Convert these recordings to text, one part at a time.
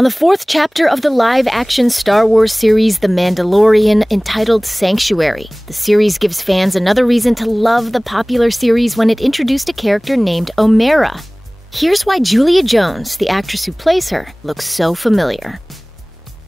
On the fourth chapter of the live action Star Wars series The Mandalorian, entitled Sanctuary, the series gives fans another reason to love the popular series when it introduced a character named Omera. Here's why Julia Jones, the actress who plays her, looks so familiar.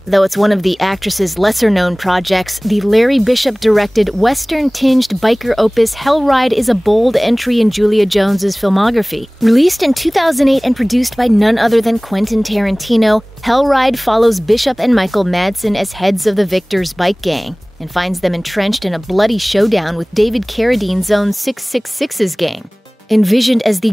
Though it's one of the actress's lesser known projects, the Larry Bishop directed Western tinged biker opus Hellride is a bold entry in Julia Jones's filmography. Released in 2008 and produced by none other than Quentin Tarantino, Hellride follows Bishop and Michael Madsen as heads of the Victor's bike gang and finds them entrenched in a bloody showdown with David Carradine's own 666's gang. Envisioned as the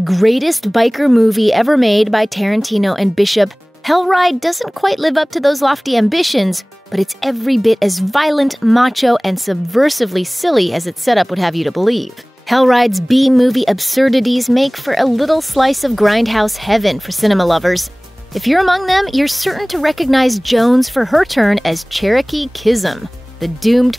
greatest biker movie ever made by Tarantino and Bishop, Hellride doesn't quite live up to those lofty ambitions, but it's every bit as violent, macho, and subversively silly as its setup would have you to believe. Hellride's B movie absurdities make for a little slice of grindhouse heaven for cinema lovers. If you're among them, you're certain to recognize Jones for her turn as Cherokee Kisum, the doomed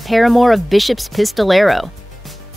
paramour of Bishop's Pistolero.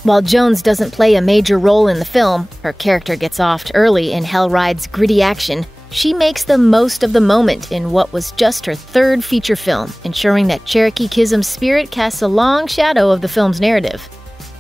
While Jones doesn't play a major role in the film, her character gets offed early in Hellride's gritty action, she makes the most of the moment in what was just her third feature film, ensuring that Cherokee Kisum's spirit casts a long shadow of the film's narrative.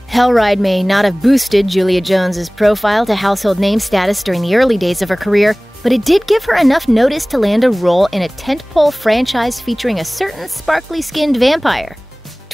Hellride may not have boosted Julia Jones's profile to household name status during the early days of her career, but it did give her enough notice to land a role in a tentpole franchise featuring a certain sparkly skinned vampire.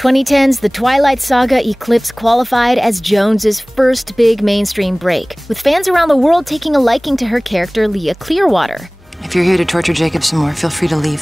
2010's The Twilight Saga Eclipse qualified as Jones's first big mainstream break, with fans around the world taking a liking to her character Leah Clearwater. If you're here to torture Jacob some more, feel free to leave.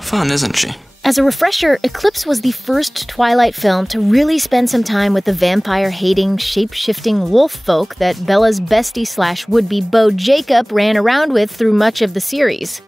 Fun, isn't she? As a refresher, Eclipse was the first Twilight film to really spend some time with the vampire hating, shape shifting wolf folk that Bella's bestie slash would be Beau Jacob ran around with through much of the series.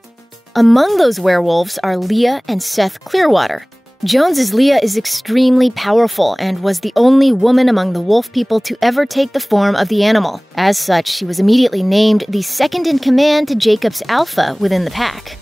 Among those werewolves are Leah and Seth Clearwater. Jones's Leah is extremely powerful and was the only woman among the wolf people to ever take the form of the animal. As such, she was immediately named the second in command to Jacob's alpha within the pack.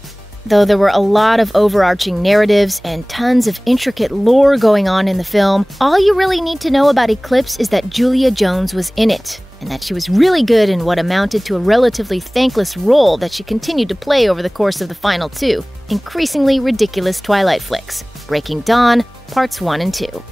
Though there were a lot of overarching narratives and tons of intricate lore going on in the film, all you really need to know about Eclipse is that Julia Jones was in it and that she was really good in what amounted to a relatively thankless role that she continued to play over the course of the final two, increasingly ridiculous Twilight flicks Breaking Dawn, Parts 1 and 2.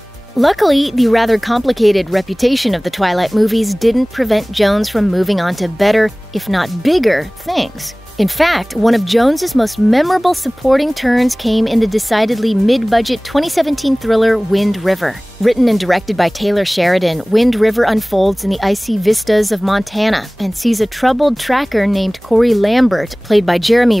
Luckily, the rather complicated reputation of the Twilight movies didn't prevent Jones from moving on to better, if not bigger, things. In fact, one of Jones's most memorable supporting turns came in the decidedly mid-budget 2017 thriller Wind River. Written and directed by Taylor Sheridan, Wind River unfolds in the icy vistas of Montana and sees a troubled tracker named Corey Lambert, played by Jeremy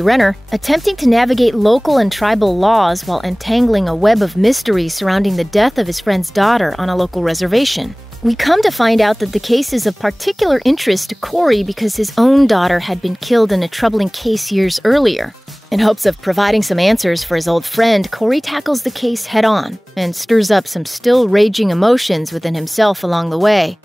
Renner, attempting to navigate local and tribal laws while entangling a web of mystery surrounding the death of his friend's daughter on a local reservation. We come to find out that the case is of particular interest to Corey because his own daughter had been killed in a troubling case years earlier. In hopes of providing some answers for his old friend, Corey tackles the case head on and stirs up some still raging emotions within himself along the way.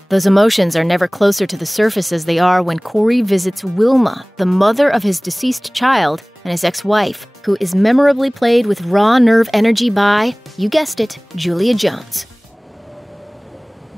Those emotions are never closer to the surface as they are when Corey visits Wilma, the mother of his deceased child, and his ex wife, who is memorably played with raw nerve energy by, you guessed it, Julia Jones.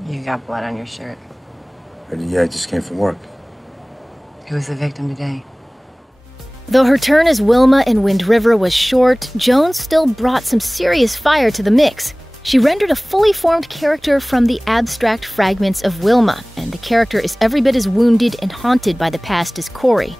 You got blood on your shirt. Yeah, I just came from work. Who was the victim today? Though her turn as Wilma in Wind River was short, Jones still brought some serious fire to the mix. She rendered a fully formed character from the abstract fragments of Wilma, and the character is every bit as wounded and haunted by the past as Corey.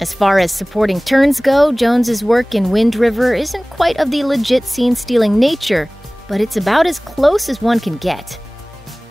As far as supporting turns go, Jones's work in Wind River isn't quite of the legit scene stealing nature, but it's about as close as one can get.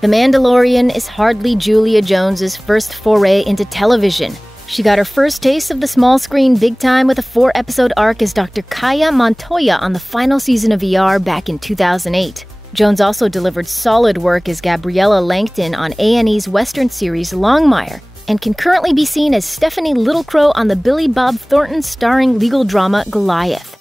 The Mandalorian is hardly Julia Jones's first foray into television. She got her first taste of the small screen big time with a four episode arc as Dr. Kaya Montoya on the final season of ER back in 2008. Jones also delivered solid work as Gabriella Langton on A&E's Western series Longmire, and can currently be seen as Stephanie Littlecrow on the Billy Bob Thornton starring legal drama Goliath.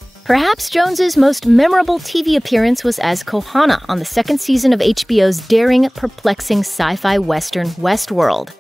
Perhaps Jones's most memorable TV appearance was as Kohana on the second season of HBO's daring, perplexing sci-fi western Westworld.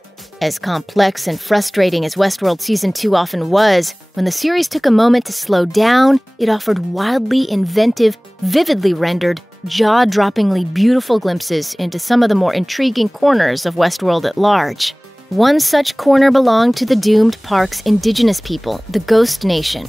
As complex and frustrating as Westworld Season 2 often was, when the series took a moment to slow down, it offered wildly inventive, vividly rendered, jaw droppingly beautiful glimpses into some of the more intriguing corners of Westworld at large. One such corner belonged to the doomed park's indigenous people, the Ghost Nation.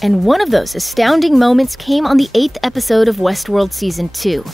And one of those astounding moments came on the eighth episode of Westworld Season 2.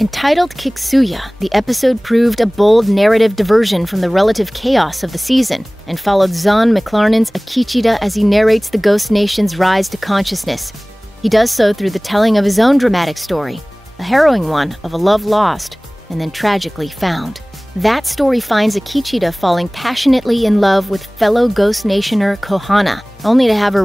Entitled Kiksuya, the episode proved a bold narrative diversion from the relative chaos of the season and followed Zahn McClarnon's Akecheta as he narrates the Ghost Nation's rise to consciousness. He does so through the telling of his own dramatic story, a harrowing one of a love lost and then tragically found. That story finds Akecheta falling passionately in love with fellow Ghost Nationer Kohana, only to have her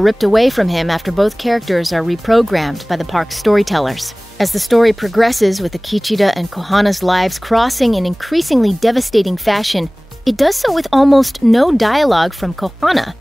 ripped away from him after both characters are reprogrammed by the park's storytellers. As the story progresses with Akecheta and Kohana's lives crossing in increasingly devastating fashion, it does so with almost no dialogue from Kohana,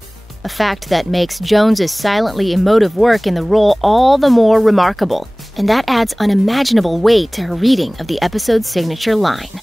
a fact that makes Jones's silently emotive work in the role all the more remarkable, and that adds unimaginable weight to her reading of the episode's signature line.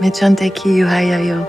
Mechante ki hayayo.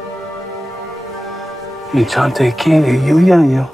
Mechante ki yuyayo.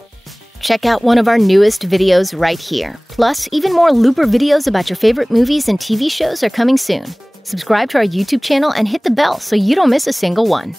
Check out one of our newest videos right here. Plus, even more Looper videos about your favorite movies and TV shows are coming soon. Subscribe to our YouTube channel and hit the bell so you don't miss a single one.